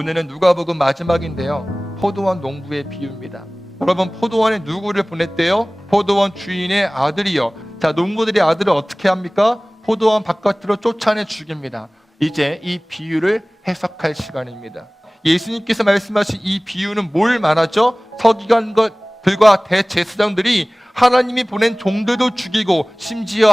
오늘은 누가복음 마지막인데요. 포도원 농부의 비유입니다. 여러분 포도원에 누구를 보냈대요? 포도원 주인의 아들이요. 자 농부들이 아들을 어떻게 합니까? 포도원 바깥으로 쫓아내 죽입니다. 이제 이 비유를 해석할 시간입니다. 예수님께서 말씀하신 이 비유는 뭘 말하죠? 서기관들과 대제사장들이 하나님이 보낸 종들도 죽이고 심지어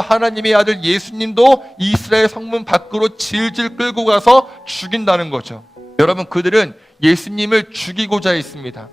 하나님의 아들 예수님도 이스라엘 성문 밖으로 질질 끌고 가서 죽인다는 거죠. 여러분 그들은 예수님을 죽이고자 했습니다.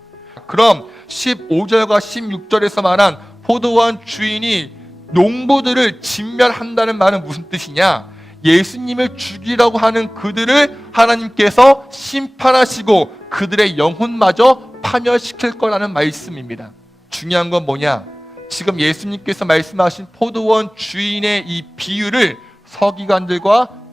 그럼 15절과 16절에서 말한 포도원 주인이 농부들을 진멸한다는 말은 무슨 뜻이냐? 예수님을 죽이라고 하는 그들을 하나님께서 심판하시고 그들의 영혼마저 파멸시킬 거라는 말씀입니다. 중요한 건 뭐냐? 지금 예수님께서 말씀하신 포도원 주인의 이 비유를 서기관들과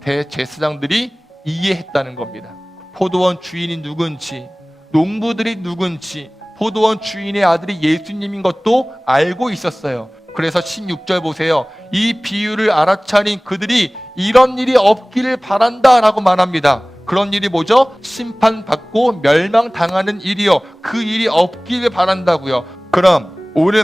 대제사장들이 이해했다는 겁니다. 포도원 주인이 누군지, 농부들이 누군지, 포도원 주인의 아들이 예수님인 것도 알고 있었어요. 그래서 16절 보세요. 이 비유를 알아차린 그들이 이런 일이 없기를 바란다 라고 말합니다. 그런 일이 뭐죠? 심판받고 멸망당하는 일이요. 그 일이 없기를 바란다고요. 그럼 오늘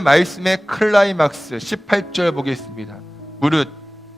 말씀의 클라이막스 18절 보겠습니다. 무릇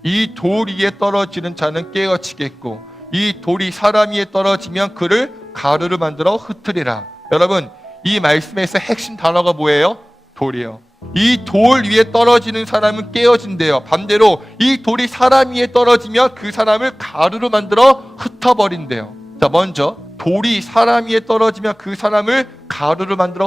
이 돌 위에 떨어지는 자는 깨어지겠고 이 돌이 사람 위에 떨어지면 그를 가루로 만들어 흩으리라. 여러분 이 말씀에서 핵심 단어가 뭐예요? 돌이요. 이 돌 위에 떨어지는 사람은 깨어진대요. 반대로 이 돌이 사람 위에 떨어지면 그 사람을 가루로 만들어 흩어버린대요. 자, 먼저 돌이 사람 위에 떨어지면 그 사람을 가루로 만들어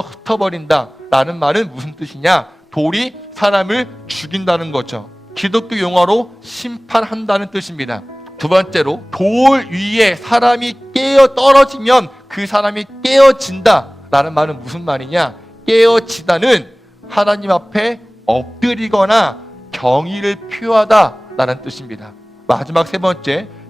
흩어버린다. 라는 말은 무슨 뜻이냐? 돌이 사람을 죽인다는 거죠. 기독교 용어로 심판한다는 뜻입니다. 두 번째로 돌 위에 사람이 깨어 떨어지면 그 사람이 깨어진다. 라는 말은 무슨 말이냐? 깨어지다는 하나님 앞에 엎드리거나 경의를 표하다라는 뜻입니다. 마지막 세 번째,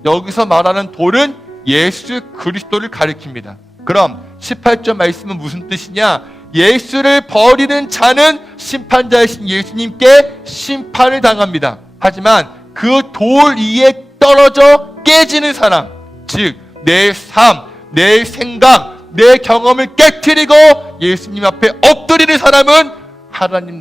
여기서 말하는 돌은 예수 그리스도를 가리킵니다. 그럼 18절 말씀은 무슨 뜻이냐? 예수를 버리는 자는 심판자이신 예수님께 심판을 당합니다. 하지만 그 돌 위에 떨어져 깨지는 사람, 즉내 삶, 내 생각, 내 경험을 깨뜨리고 예수님 앞에 엎드리는 사람은 하나님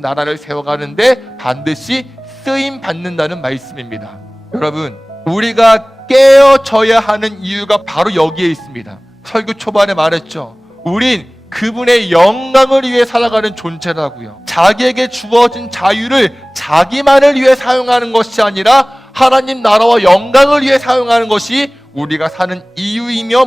나라를 세워가는데 반드시 쓰임 받는다는 말씀입니다. 여러분, 우리가 깨어져야 하는 이유가 바로 여기에 있습니다. 설교 초반에 말했죠. 우린 그분의 영광을 위해 살아가는 존재라고요. 자기에게 주어진 자유를 자기만을 위해 사용하는 것이 아니라 하나님 나라와 영광을 위해 사용하는 것이 우리가 사는 이유이며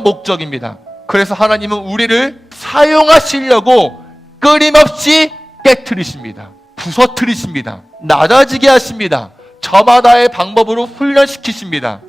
목적입니다. 그래서 하나님은 우리를 사용하시려고 끊임없이 깨뜨리십니다. 부서뜨리십니다. 낮아지게 하십니다. 저마다의 방법으로 훈련시키십니다.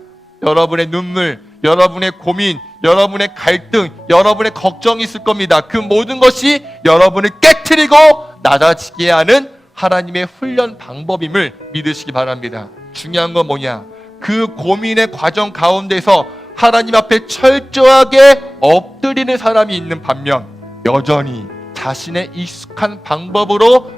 여러분의 눈물, 여러분의 고민, 여러분의 갈등, 여러분의 걱정이 있을 겁니다. 그 모든 것이 여러분을 깨뜨리고 낮아지게 하는 하나님의 훈련 방법임을 믿으시기 바랍니다. 중요한 건 뭐냐? 그 고민의 과정 가운데서 하나님 앞에 철저하게 엎드리는 사람이 있는 반면 여전히 자신의 익숙한 방법으로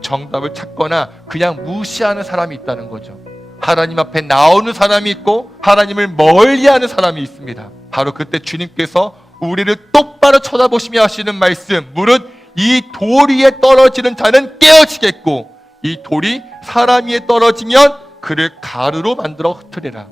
정답을 찾거나 그냥 무시하는 사람이 있다는 거죠. 하나님 앞에 나오는 사람이 있고 하나님을 멀리하는 사람이 있습니다. 바로 그때 주님께서 우리를 똑바로 쳐다보시며 하시는 말씀, 무릇 이 돌 위에 떨어지는 자는 깨어지겠고 이 돌이 사람 위에 떨어지면 그를 가루로 만들어 흩으리라.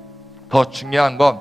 더 중요한 건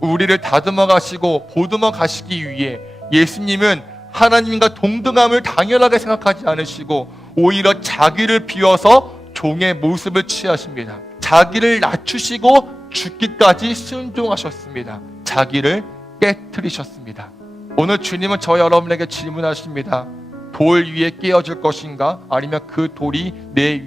우리를 다듬어 가시고 보듬어 가시기 위해 예수님은 하나님과 동등함을 당연하게 생각하지 않으시고 오히려 자기를 비워서 종의 모습을 취하십니다. 자기를 낮추시고 죽기까지 순종하셨습니다. 자기를 깨뜨리셨습니다. 오늘 주님은 저 여러분에게 질문하십니다. 돌 위에 깨어질 것인가? 아니면 그 돌이 내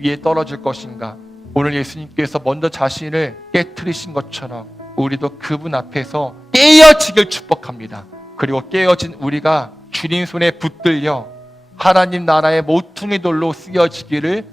위에 떨어질 것인가? 오늘 예수님께서 먼저 자신을 깨뜨리신 것처럼 우리도 그분 앞에서 깨어지길 축복합니다. 그리고 깨어진 우리가 주님 손에 붙들려 하나님 나라의 모퉁이 돌로 쓰여지기를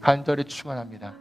간절히 축원합니다.